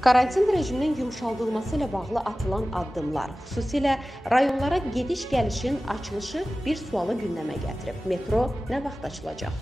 Karantin rejiminin yumşaldılması ilə bağlı atılan addımlar, xüsusilə rayonlara gediş-gəlişin açılışı bir sualı gündəmə gətirib. Metro nə vaxt açılacaq?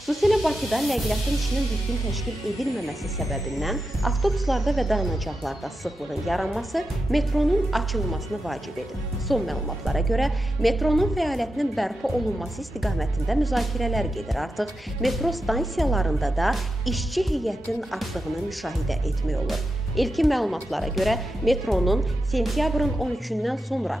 Xüsusilə Bakıda nəqliyyatın işinin düzgün təşkil edilməməsi səbəbindən avtobuslarda və dayanacaqlarda sıxlığın yaranması metronun açılmasını vacib edir. Son məlumatlara görə metronun fəaliyyətinin bərpa olunması istiqamətində müzakirələr gedir. Artıq metro stansiyalarında da işçi heyətinin artdığını müşahidə etmək olur. İlkin məlumatlara görə metronun sentyabrın 13-dən sonra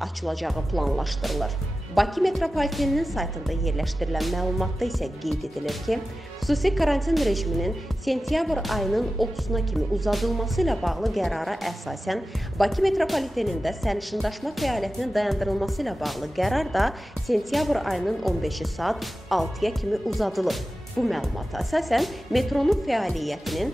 açılacağı planlaşdırılır. Bakı metropoliteninin saytında yerləşdirilən məlumatda isə qeyd edilir ki, xüsusi karantin rejiminin sentyabr ayının 30-na kimi uzadılması ilə bağlı qərara əsasən Bakı metropolitenində sərnişindaşıma fəaliyyətinin dayandırılması ilə bağlı qərar da sentyabr ayının 15-i saat 6-ya kimi uzadılıb. Bu məlumata əsasən metronun fəaliyyətinin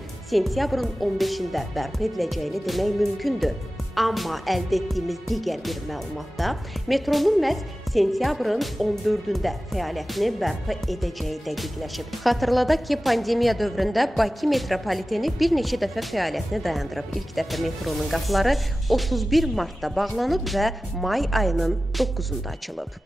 sentyabrın 15-də bərpa ediləcəyini demək mümkündür. Amma əldə etdiyimiz digər bir məlumatda metronun məhz sentyabrın 14-də fəaliyyətini bərpa edəcəyi dəqiqləşib. Xatırladaq ki, pandemiya dövründə Bakı metropoliteni bir neçə dəfə fəaliyyətini dayandırıb. İlk dəfə metronun qapıları 31 martda bağlanıb və may ayının 9-unda açılıb.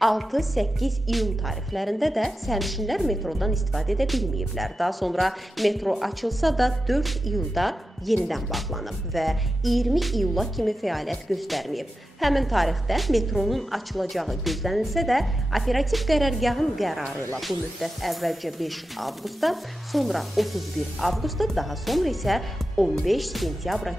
6-8 iyun tarixlərində də sərnişinlər metrodan istifadə edə bilməyiblər. Daha sonra metro açılsa da 4 iyulda yenidən bağlanıb və 20 iyula kimi fəaliyyət göstərməyib. Həmin tarixdə metronun açılacağı gözlənilsə də, operativ qərargahın qərarı ilə bu müddət əvvəlcə 5 avqustda, sonra 31 avqustda, daha sonra isə 15 sentyabra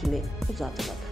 kimi uzadılıb.